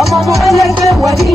Ọmọ ọmọ ẹlẹgbẹ́ wà ní.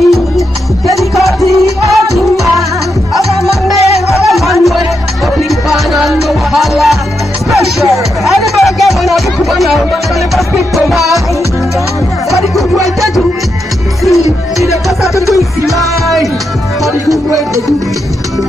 way to do.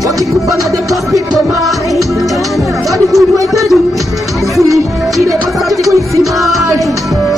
What you coupon at the people mind. For the good way to do. See, see the past at the quick.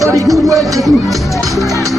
For the good way to do.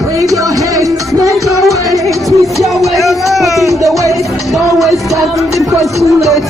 Wave your hands, make your way, twist your waist, put in the waist. Don't waste time, the first too late.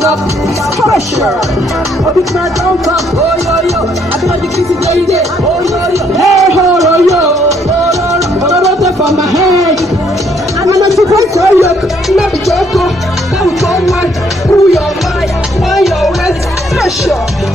Up, pressure. A big man on top, oh yo yo. I be like you're day day.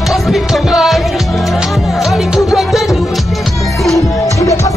the gospel the do, in the past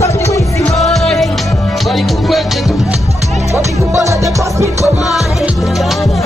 people mine. The to.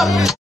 up.